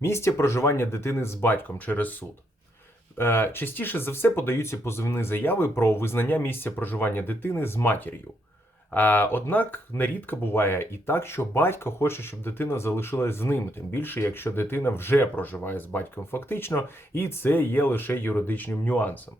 Місце проживання дитини з батьком через суд. Е, Частіше за все подаються позивні заяви про визнання місця проживання дитини з матір'ю. Однак нерідко буває і так, що батько хоче, щоб дитина залишилась з ним, тим більше, якщо дитина вже проживає з батьком фактично, і це є лише юридичним нюансом.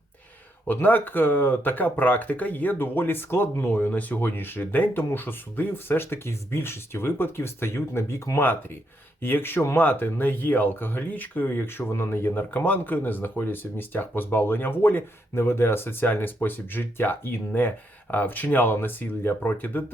Однак е, така практика є доволі складною на сьогоднішній день, тому що суди все ж таки в більшості випадків стають на бік матері. І якщо мати не є алкоголічкою, якщо вона не є наркоманкою, не знаходиться в місцях позбавлення волі, не веде асоціальний спосіб життя і не а, вчиняла насилля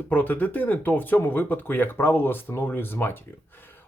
проти дитини, то в цьому випадку, як правило, встановлюють з матір'ю.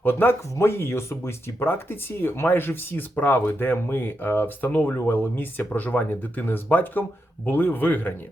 Однак в моїй особистій практиці майже всі справи, де ми е, встановлювали місце проживання дитини з батьком, були виграні.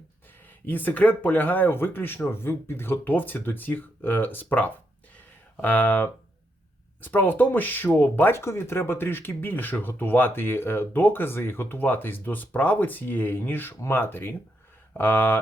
І секрет полягає виключно в підготовці до цих е, справ. Е, Справа в тому, що батькові треба трішки більше готувати докази і готуватись до справи цієї, ніж матері.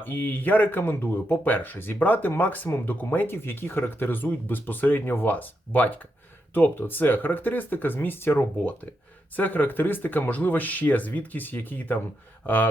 І я рекомендую, по-перше, зібрати максимум документів, які характеризують безпосередньо вас, батька. Тобто, це характеристика з місця роботи, це характеристика, можливо, ще звідкись, які там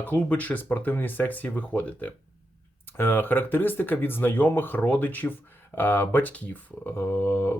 клуби чи спортивні секції ви ходите. Е, Характеристика від знайомих, родичів, батьків, е,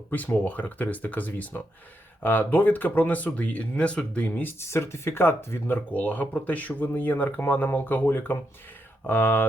письмова характеристика, звісно. Довідка про несуди, несудимість, сертифікат від нарколога про те, що ви не є наркоманом алкоголіком.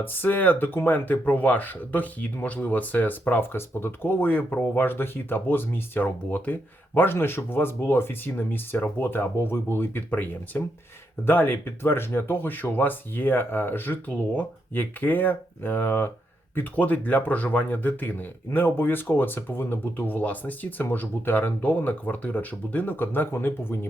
Це документи про ваш дохід, можливо, це справка з податкової про ваш дохід або з місця роботи. Бажано, щоб у вас було офіційне місце роботи або ви були підприємцем. Далі підтвердження того, що у вас є е, житло, яке е, підходить для проживання дитини. Не обов'язково це повинно бути у власності, це може бути орендована квартира чи будинок, однак вони повинні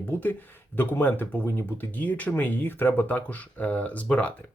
бути, документи повинні бути діючими, і їх треба також е, збирати.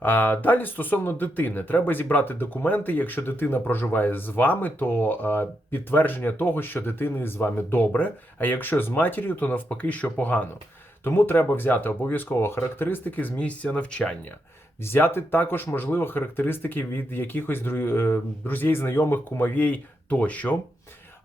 А далі стосовно дитини, треба зібрати документи. Якщо дитина проживає з вами, то е, підтвердження того, що дитини з вами добре. А якщо з матір'ю, то навпаки, що погано. Тому треба взяти обов'язково характеристики з місця навчання, взяти також, можливо, характеристики від якихось е, знайомих, кумовій тощо.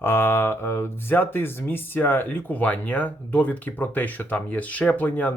Е, взяти з місця лікування довідки про те, що там є щеплення,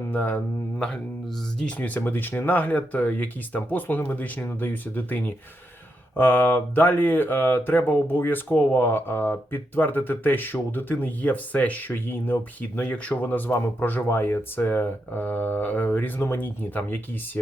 здійснюється медичний нагляд, е, якісь там послуги медичні надаються дитині. Е, Далі треба обов'язково підтвердити те, що у дитини є все, що їй необхідно, якщо вона з вами проживає. Це різноманітні там якісь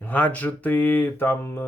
гаджети, там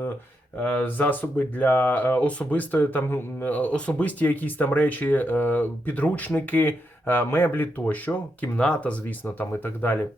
засоби для е, особистої там е, особисті якісь там речі, е, підручники, е, меблі тощо, кімната, звісно, там і так далі.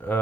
Е,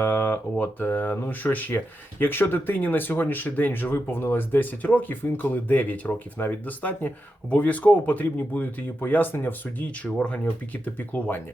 от, е, ну що ще? Якщо дитині на сьогоднішній день вже виповнилось 10 років, інколи 9 років навіть достатньо, обов'язково потрібні будуть її пояснення в суді чи органі опіки та піклування.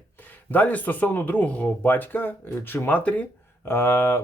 Далі стосовно другого батька е, чи матері, е,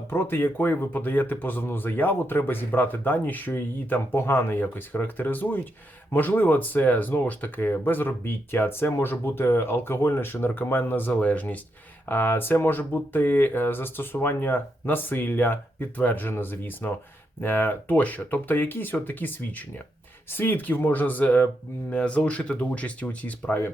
проти якої ви подаєте позовну заяву, треба зібрати дані, що її там погано якось характеризують. Можливо, це знову ж таки безробіття, це може бути алкогольна чи наркоменна залежність. А це може бути е, застосування насилля, підтверджено, звісно, е, тощо. Тобто якісь от такі свідчення. Свідків можна е, залишити до участі у цій справі.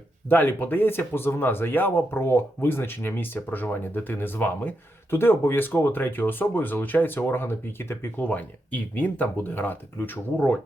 Далі подається позовна заява про визначення місця проживання дитини з вами. Туди обов'язково третьою особою залучається орган опіки та піклування, і він там буде грати ключову роль.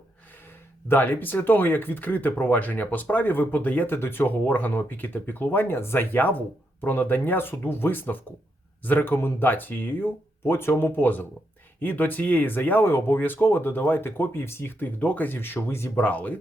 Далі, після того, як відкрите провадження по справі, ви подаєте до цього органу опіки та піклування заяву про надання суду висновку з рекомендацією по цьому позову. І до цієї заяви обов'язково додавайте копії всіх тих доказів, що ви зібрали,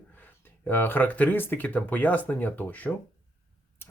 е, характеристики, там, пояснення тощо.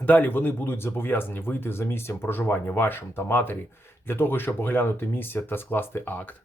Далі вони будуть зобов'язані вийти за місцем проживання вашим та матері для того, щоб оглянути місце та скласти акт.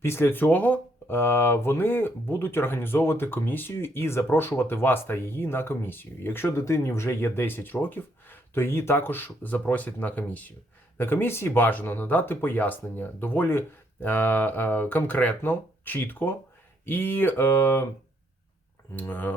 Після цього е, вони будуть організовувати комісію і запрошувати вас та її на комісію. Якщо дитині вже є 10 років, то її також запросять на комісію. На комісії бажано надати пояснення доволі е, е, конкретно, чітко і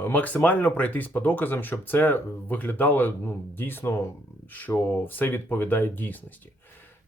максимально пройтись по доказам, щоб це виглядало ну, дійсно, що все відповідає дійсності.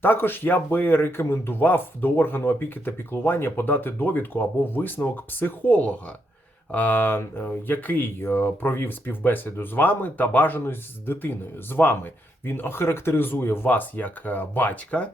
Також я би рекомендував до органу опіки та піклування подати довідку або висновок психолога е, який е, провів співбесіду з вами та бажано з дитиною. З вами він охарактеризує вас як е, батька.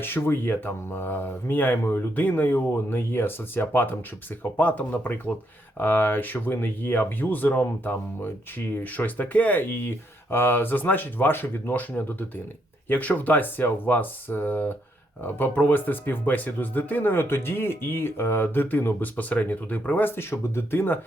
Що ви є там вміняємою людиною, не є соціопатом чи психопатом, наприклад, що ви не є аб'юзером там чи щось таке, і зазначить ваше відношення до дитини. Якщо вдасться у вас е, провести співбесіду з дитиною, тоді і е, дитину безпосередньо туди привести, щоб дитина е,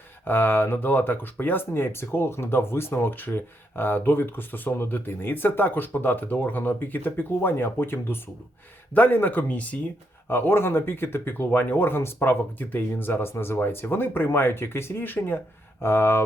надала також пояснення, і психолог надав висновок чи е, довідку стосовно дитини. І це також подати до органу опіки та піклування, а потім до суду. Далі на комісії. е, Орган опіки та піклування, орган справок дітей він зараз називається. Вони приймають якесь рішення, е,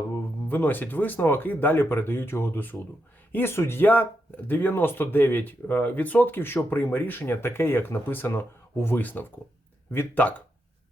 виносять висновок і далі передають його до суду. І суддя 99%, що прийме рішення таке, як написано у висновку. Відтак,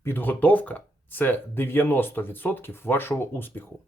підготовка це 90% вашого успіху.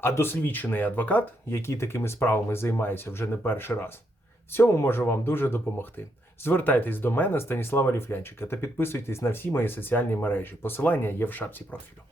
А досвідчений адвокат, який такими справами займається вже не перший раз, в цьому може вам дуже допомогти. Звертайтесь до мене, Станіслава Ліфлянчика, та підписуйтесь на всі мої соціальні мережі. Посилання є в шапці профілю.